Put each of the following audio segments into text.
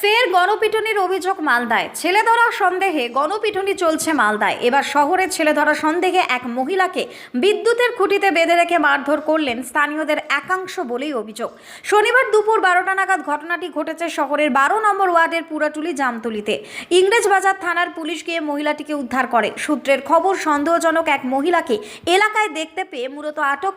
ফের গণপিটুনির অভিযোগ মালদায়। ছেলে ধরা সন্দেহে গণপিটুনি চলছে মালদায়। এবার শহরে ছেলে ধরা সন্দেহে এক মহিলাকে বিদ্যুতের খুঁটিতে বেঁধে রেখে মারধর করলেন স্থানীয়দের একাংশ বলেই অভিযোগ। শনিবার দুপুর বারোটা নাগাদ ঘটনাটি ঘটেছে শহরের বারো নম্বর ওয়ার্ডের পুরাটুলি জামতলিতে। ইংরেজবাজার থানার পুলিশ গিয়ে মহিলাটিকে উদ্ধার করে। সূত্রের খবর, সন্দেহজনক এক মহিলাকে এলাকায় দেখতে পেয়ে মূলত আটক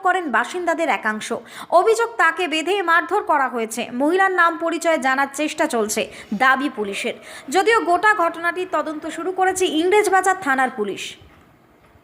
করেন বাসিন্দাদের একাংশ। অভিযোগ তাকে বেঁধে মারধর করা হয়েছে। মহিলার নাম পরিচয় জানার চেষ্টা চলছে। দাবি পুলিশের। যদিও গোটা ঘটনাটি তদন্ত শুরু করেছে ইংরেজবাজার থানার পুলিশ।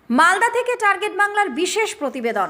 মালদা থেকে টার্গেট বাংলার বিশেষ প্রতিবেদন।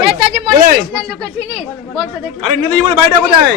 নেতাজি মনে কৃষ্ণেন্দুকে চিনিস বলতে দেখি আরে নেতাজি বলে বাড়িটা কোথায়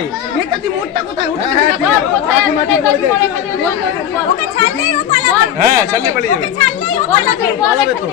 ওকে ছাড়লেই ও পালাবে হ্যাঁ চালিয়ে পালিয়ে যাবে ওকে ছাড়লেই ও পালাবে পালাবে তো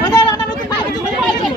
সুযোগ পাচ্ছে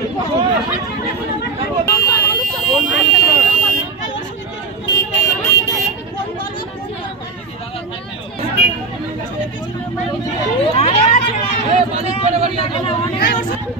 না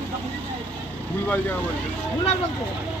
বান্না হয়নি আমার ভুলভাল বলছে।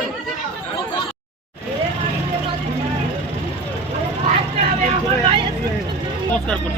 নমস্কার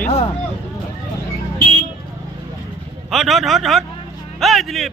করছি হট হট হট হট। এই দিলীপ।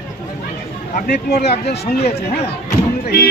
আপনি একটু ওর একজন সঙ্গী আছে হ্যাঁ? মানে দেখে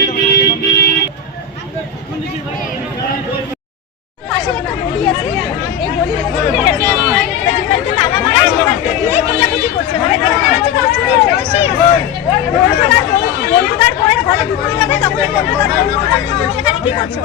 মনে হচ্ছে কোনো চুরি হয়েছে বন্ধুদার বন্ধুদার বউয়ের ঘরে ঢুকতে যাবে তখন এই বন্ধুদার বউ বলছে, "তুমি এখানে কি করছ?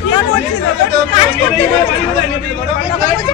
কি বলছিল কাজ করতে।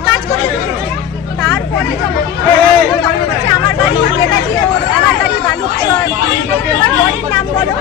কাজ করতে। তারপরে আমার বাড়ি নেতাজি আমার বাড়ি বালুচর তোমার বাড়ির নাম বলো।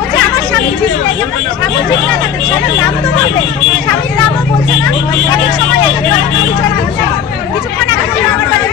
বলছে আমার স্বামী ঠিক নেই। স্বামী ঠিক না থাকলে স্বামীর নাম তো বলবে? স্বামীর নামও বলছে না। এক এক সময় এক এক পরিচয় দিচ্ছে। কিছুক্ষণ আগে বলল আমার বাড়ি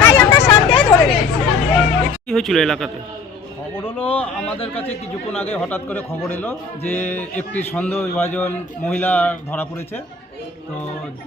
তাই আমরা সন্দেহে ধরে রেখেছি কি হয়েছিল এলাকাতে? খবর হলো আমাদের কাছে কিছুক্ষণ আগে হঠাৎ করে খবর এলো যে একটি সন্দেহভাজন মহিলা ধরা পড়েছে। তো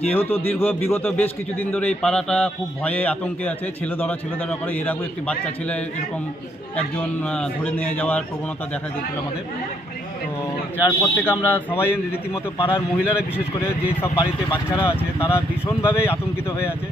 যেহেতু দীর্ঘ, বিগত বেশ কিছুদিন ধরে এই পাড়াটা খুব ভয়ে আতঙ্কে আছে, ছেলে ধরা ছেলে ধরা করে। এর আগেও একটি বাচ্চা ছেলে এরকম একজন ধরে নিয়ে যাওয়ার প্রবণতা দেখা দিচ্ছিল আমাদের। তো যারপর থেকে আমরা সবাই রীতিমতো পাড়ার মহিলারা, বিশেষ করে যে সব বাড়িতে বাচ্চারা আছে, তারা ভীষণভাবে আতঙ্কিত হয়ে আছে।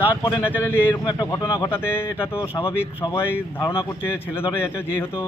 তারপরে ন্যাচারালি এরকম একটা ঘটনা ঘটাতে এটা তো স্বাভাবিক। সবাই ধারণা করছে, ছেলে ধরে যাচ্ছে। যেহেতু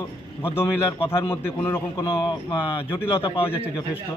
ভদ্রমহিলার কথার মধ্যে কোনো রকম কোনো জটিলতা পাওয়া যাচ্ছে যথেষ্ট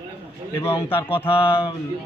এবং তার কথা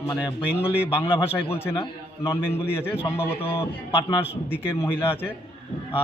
মানে বেঙ্গলি বাংলা ভাষায় বলছে না নন বেঙ্গলি আছে। সম্ভবত পাটনার দিকের মহিলা আছে।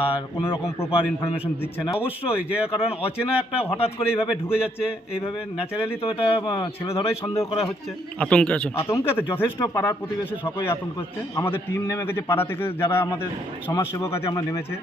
আর কোনো রকম প্রপার ইনফরমেশন দিচ্ছে না। অবশ্যই যে কারণ অচেনা একটা হঠাৎ করে এইভাবে ঢুকে যাচ্ছে এইভাবে ন্যাচারালি তো এটা ছেলে ধরাই সন্দেহ করা হচ্ছে। আতঙ্কে আছেন আতঙ্কে তো যথেষ্ট পাড়ার প্রতিবেশী সকলেই আতঙ্ক হচ্ছে। আমাদের টিম নেমে গেছে পাড়া থেকে যারা আমাদের সমাজসেবক আছে আমরা নেমেছে।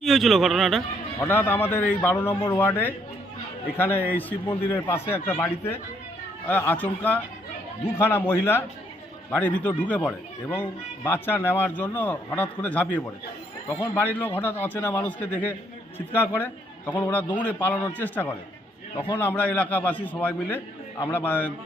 কী হয়েছিল ঘটনাটা? হঠাৎ আমাদের এই বারো নম্বর ওয়ার্ডে এখানে এই শিব মন্দিরের পাশে একটা বাড়িতে আচমকা দুখানা মহিলা বাড়ির ভিতর ঢুকে পড়ে এবং বাচ্চা নেওয়ার জন্য হঠাৎ করে ঝাঁপিয়ে পড়ে। তখন বাড়ির লোক হঠাৎ অচেনা মানুষকে দেখে চিৎকার করে, তখন ওরা দৌড়ে পালানোর চেষ্টা করে। তখন আমরা এলাকাবাসী সবাই মিলে আমরা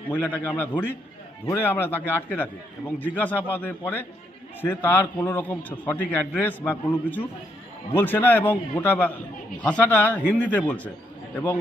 মহিলাটাকে আমরা ধরি, ধরে আমরা তাকে আটকে রাখি এবং জিজ্ঞাসাবাদের পরে সে তার কোনো রকম সঠিক অ্যাড্রেস বা কোনো কিছু বলছে না এবং গোটা ভাষাটা হিন্দিতে বলছে এবং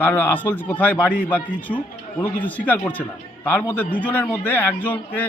তার আসল কোথায় বাড়ি বা কিছু কোনো কিছু স্বীকার করছে না। তার মধ্যে দুজনের মধ্যে একজনকে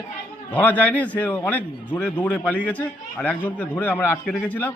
ধরা যায়নি সে অনেক জোরে দৌড়ে পালিয়ে গেছে আর একজনকে ধরে আমরা আটকে রেখেছিলাম।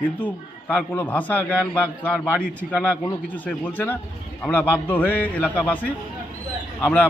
কিন্তু তার কোনো ভাষা জ্ঞান বা তার বাড়ির ঠিকানা কোনো কিছু সে বলছে না। আমরা বাধ্য হয়ে এলাকাবাসী আমরা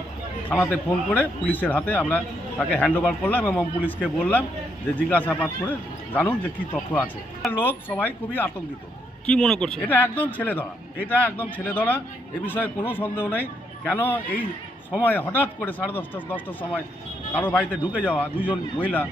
থানাতে ফোন করে পুলিশের হাতে আমরা তাকে হ্যান্ড ওভার করলাম এবং পুলিশকে বললাম যে জিজ্ঞাসাবাদ করে জানুন যে কি তথ্য আছে। লোক সবাই খুবই আতঙ্কিত। কি মনে করছে এটা একদম ছেলে ধরা এটা একদম ছেলে ধরা এ বিষয়ে কোনো সন্দেহ নেই। কেন এই সময় হঠাৎ করে সাড়ে দশটা, দশটার সময় কারোর বাড়িতে ঢুকে যাওয়া দুজন মহিলা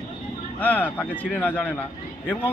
হ্যাঁ তাকে চিনে না, জানে না। এবং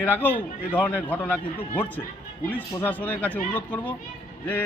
এর আগেও এ ধরনের ঘটনা কিন্তু ঘটছে। পুলিশ প্রশাসনের কাছে অনুরোধ করব যে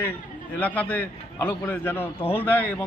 এলাকাতে ভালো করে যেন টহল দেয় এবং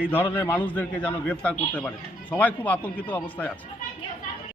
এই ধরনের মানুষদেরকে যেন গ্রেফতার করতে পারে। সবাই খুব আতঙ্কিত অবস্থায় আছে।